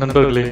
நண்பர்களே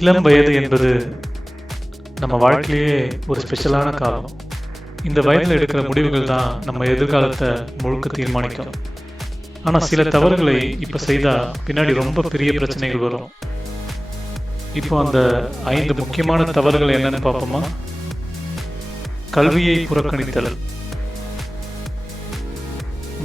இளம் வயது என்பது நம்ம வாழ்க்கையிலேயே ஒரு ஸ்பெஷலான காலம். இந்த வயதில் எடுக்கிற முடிவுகள் தான் நம்ம எதிர்காலத்தை முழுக்க தீர்மானிக்கும். ஆனால் சில தவறுகளை இப்போ செய்தால் பின்னாடி ரொம்ப பெரிய பிரச்சனைகள் வரும். இப்போ அந்த ஐந்து முக்கியமான தவறுகள் என்னன்னு பார்ப்போமா? கல்வியை புறக்கணித்தல்.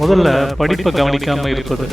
முதல்ல படிப்பை கவனிக்காம இருப்பது.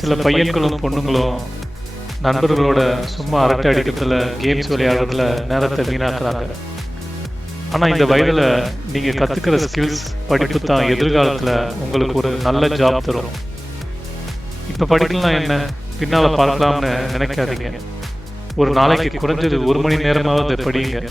சில பையன்களும் பொண்ணுங்களும் நண்பர்களோட சும்மா அரட்டை அடிக்கிறதுல கேம்ஸ் விளையாடுறதுல நேரத்தை வீணாக்குறாங்க. ஆனால் இந்த வயதில் நீங்கள் கற்றுக்கிற ஸ்கில்ஸ் படிப்பு தான் எதிர்காலத்தில் உங்களுக்கு ஒரு நல்ல ஜாப் தரும். இப்போ படிக்கலாம் என்ன? பின்னால் பார்க்கலாம்னு நினைக்காதீங்க. ஒரு நாளைக்கு குறைஞ்சது ஒரு மணி நேரமாவது படிங்க.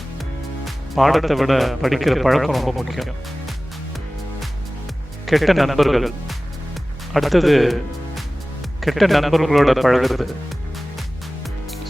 பாடத்தை விட படிக்கிற பழக்கம் ரொம்ப முக்கியம். கெட்ட நண்பர்கள். அடுத்தது கெட்ட நண்பர்களோட பழகிறது.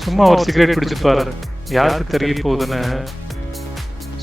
சும்மா ஒரு சிகரெட் பிடிச்சிருப்பாரு யாருக்கு தெரிய போகுதுன்னு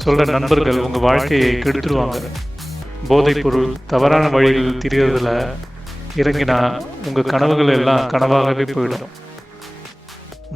சொல்ற நண்பர்கள் உங்க வாழ்க்கையை கெடுத்துருவாங்க. போதைப் பொருள் தவறான வழிகளில் திரியறதுல இறங்கினா உங்க கனவுகள் எல்லாம் கனவாகவே போயிடும்.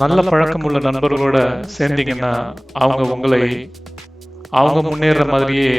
நல்ல பழக்கம் உள்ள நண்பர்களோட சேர்ந்தீங்கன்னா அவங்க உங்களை அவங்க முன்னேற மாதிரியே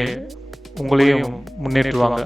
உங்களையும் முன்னேற்றுவாங்க.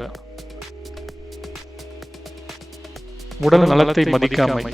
உடல் நலத்தை மதிக்காமை.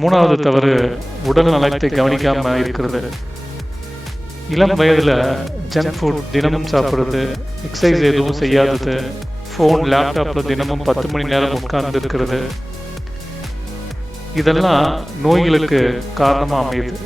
மூணாவது தவறு உடல் நலத்தை கவனிக்காம இருக்கிறது. இளம் வயதுல ஜங்க் ஃபுட் தினமும் சாப்பிடுறது எக்ஸசைஸ் எதுவும் செய்யாதது ஃபோன் லேப்டாப்பில் தினமும் பத்து மணி நேரம் உட்கார்ந்து இருக்கிறது இதெல்லாம் நோய்களுக்கு காரணமா அமையுது.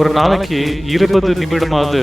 ஒரு நாளைக்கு இருபது நிமிடமாவது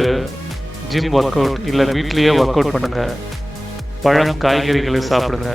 ஜிம் ஒர்க் அவுட் இல்லை வீட்லேயே ஒர்க் அவுட் பண்ணுங்க. பழம் காய்கறிகளை சாப்பிடுங்க.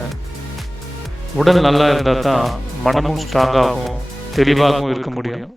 உடல் நல்லா இருந்தால் தான் மனமும் ஸ்ட்ராங்காகவும் தெளிவாகவும் இருக்க முடியும்.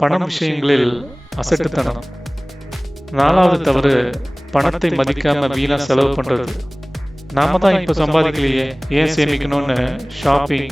பணம் விஷயங்களில் அசட்டுத்தனம். நாலாவது தவறு பணத்தை மதிக்காம வீணா செலவு பண்றது. நாம தான் இப்போ சம்பாதிக்கலையே ஏன் சேமிக்கணும்னு ஷாப்பிங்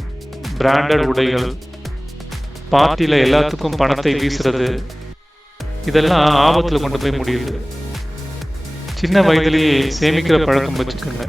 பிராண்டட் உடைகள் பார்ட்டியில் எல்லாத்துக்கும் பணத்தை வீசுறது இதெல்லாம் ஆபத்தில் கொண்டு போய் முடியுது. சின்ன வயதிலேயே சேமிக்கிற பழக்கம் வச்சுக்கோங்க.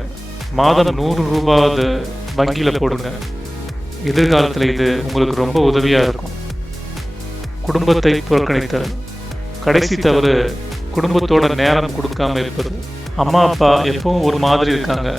மாதம் நூறு ரூபாவது வங்கியில் போடுங்க. எதிர்காலத்தில் இது உங்களுக்கு ரொம்ப உதவியாக இருக்கும். குடும்பத்தை புறக்கணித்தல் கடைசி தவறு குடும்பத்தோட நேரம் கொடுக்காம இருப்பது. அம்மா அப்பா எப்பவும் ஒரு மாதிரி இருக்காங்க.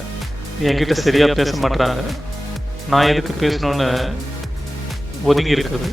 என்கிட்ட சரியாக பேச மாட்டாங்க நான் எதுக்கு பேசணும்னு ஒதுங்கி இருக்கிறது?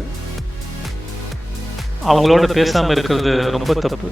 அவங்களோட பேசாம இருக்கிறது ரொம்ப தப்பு.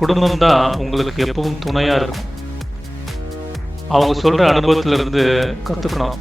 குடும்பம் தான் உங்களுக்கு எப்பவும் துணையா இருக்கும். அவங்க சொல்ற அனுபவத்திலிருந்து கற்றுக்கணும் கத்துக்கணும்.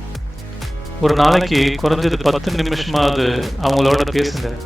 ஒரு நாளைக்கு குறைஞ்சது பத்து நிமிஷமாவது அவங்களோட பேசுங்க.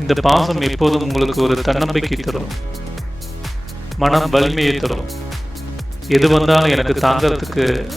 இந்த பாசம் எப்போதும் உங்களுக்கு ஒரு தன்னம்பிக்கை தரும். மனம் வலிமையை தரும். எது வந்தாலும் எனக்கு தாங்கிறதுக்கு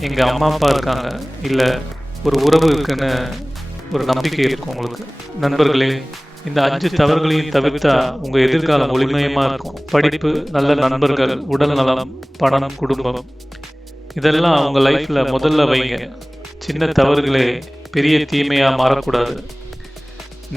எங்க அம்மா அப்பா இருக்காங்க. இல்ல ஒரு உறவு இருக்குன்னு ஒரு நம்பிக்கை இருக்கும் உங்களுக்கு. நண்பர்களே இந்த அஞ்சு தவறுகளையும் தவிர்த்தா உங்க எதிர்காலம் ஒளிமயமா இருக்கும். படிப்பு நல்ல நண்பர்கள் உடல் நலம் பணம் குடும்பம். இதெல்லாம் உங்க லைஃப்ல முதல்ல வைங்க. சின்ன தவறுகளே பெரிய தீமையா மாறக்கூடாது.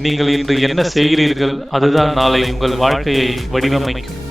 நீங்கள் இன்று என்ன செய்கிறீர்கள் அதுதான் நாளை உங்கள் வாழ்க்கையை வடிவமைக்கும்.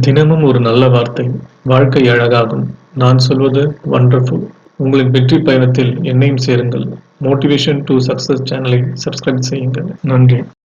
தினமும் ஒரு நல்ல வார்த்தை வாழ்க்கை அழகாகும். நான் சொல்வது வண்டர்ஃபுல் உங்களின் வெற்றி பயணத்தில் என்னையும் சேருங்கள். மோட்டிவேஷன் டு சக்சஸ் சேனலை சப்ஸ்கிரைப் செய்யுங்கள். நன்றி.